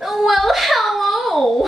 Well, hello.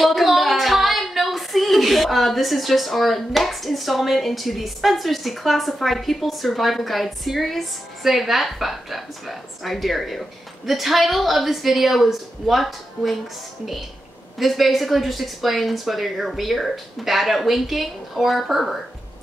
Welcome Long back. time no see. Uh, this is just our next installment into the Spencer's Declassified People Survival Guide series. Say that five times fast. I dare you. The title of this video is What Winks Mean. This basically just explains whether you're weird, bad at winking, or a pervert.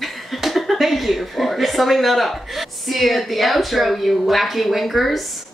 Thank you for summing that up. See you at the outro, you wacky winkers.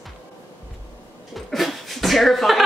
Terrifying.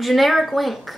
Generic wink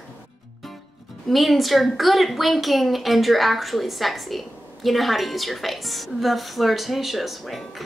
means you're good at winking and you're actually sexy. You know how to use your face. the flirtatious wink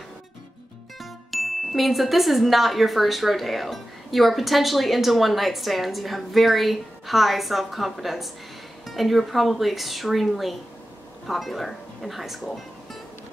means that this is not your first rodeo. You are potentially into one night stands, you have very high self confidence, and you were probably extremely popular in high school.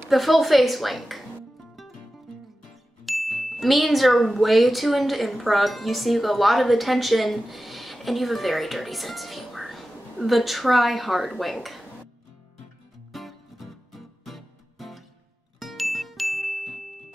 The full face wink means you're way too into improv, you seek a lot of attention, and you have a very dirty sense of humor. The try hard wink.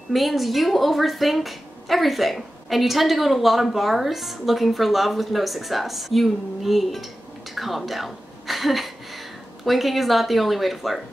Means you overthink everything. And you tend to go to a lot of bars looking for love with no success. You need to calm down. Winking is not the only way to flirt.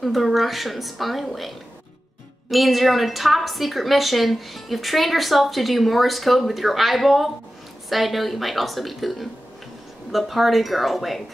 The Russian spy wink means you're on a top secret mission, you've trained yourself to do Morse code with your eyeball. Side note, you might also be Putin. The party girl wink.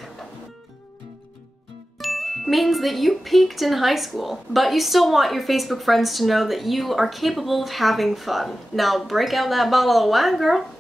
Means that you peaked in high school, but you still want your Facebook friends to know that you are capable of having fun. Now break out that bottle of wine, girl.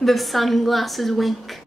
The sunglasses wink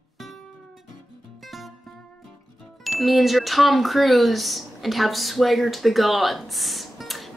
means you're Tom Cruise and have swagger to the gods.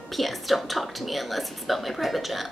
P.S. Don't talk to me unless it's about my private jet.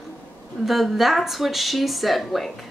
The that's what she said wink.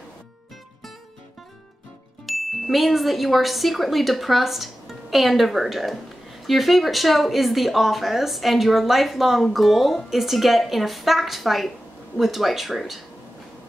Means that you are secretly depressed and a virgin. Your favorite show is The Office, and your lifelong goal is to get in a fact fight with Dwight Schrute.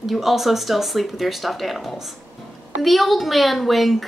You also still sleep with your stuffed animals. The old man wink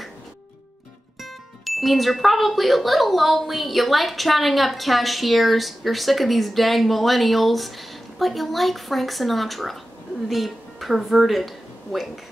means you're probably a little lonely, you like chatting up cashiers, you're sick of these dang millennials, but you like Frank Sinatra. The perverted wink.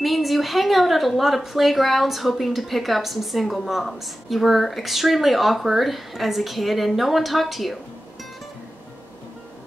Means you hang out at a lot of playgrounds hoping to pick up some single moms. You were extremely awkward as a kid and no one talked to you.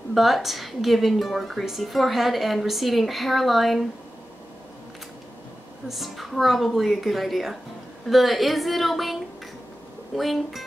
But given your greasy forehead and receding hairline, this is probably a good idea. The is it a wink? Wink.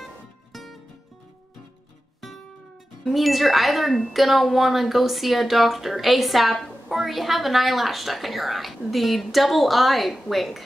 Means you're either gonna wanna go see a doctor ASAP or you have an eyelash stuck in your eye. The double eye wink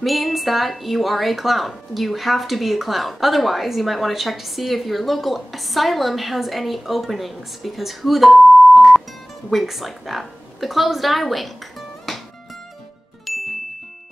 means that you are a clown. You have to be a clown. Otherwise, you might want to check to see if your local asylum has any openings because who the f- winks like that? The closed eye wink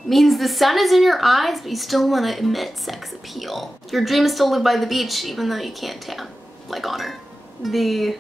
means the sun is in your eyes, but you still want to emit sex appeal. Your dream is to live by the beach, even though you can't tan, like Honor. The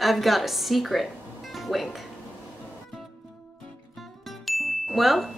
I've got a secret wink. Well,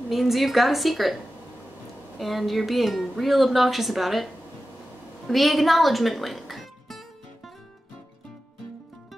means you've got a secret. And you're being real obnoxious about it. The acknowledgement wink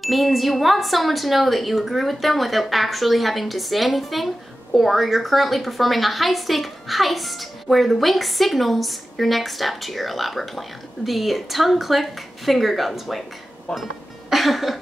means you want someone to know that you agree with them without actually having to say anything, or you're currently performing a high-stake heist where the wink signals your next step to your elaborate plan. The tongue click finger guns wink. One.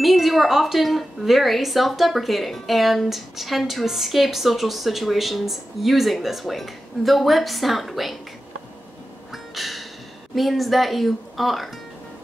means you are often very self-deprecating and tend to escape social situations using this wink. The whip sound wink means that you are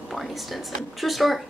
Barney Stinson. True story.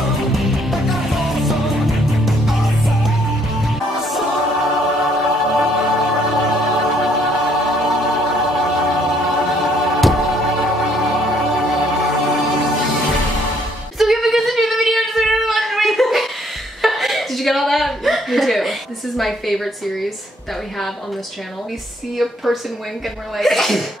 Get all that? Me too. This is my favorite series that we have on this channel. We see a person wink and we're like,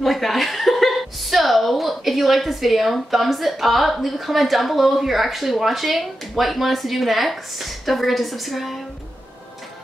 Like that. So, if you like this video, thumbs it up. Leave a comment down below if you're actually watching, what you want us to do next. Don't forget to subscribe.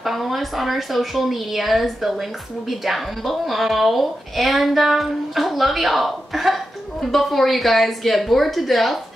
Follow us on our social medias. The links will be down below. And um, I love y'all. Before you guys get bored to death,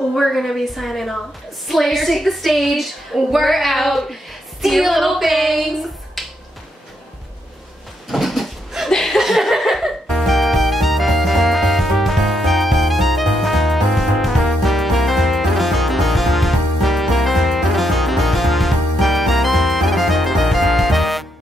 we're gonna be signing off. Slayers take the stage. We're out. See you little things.